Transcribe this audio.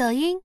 抖音。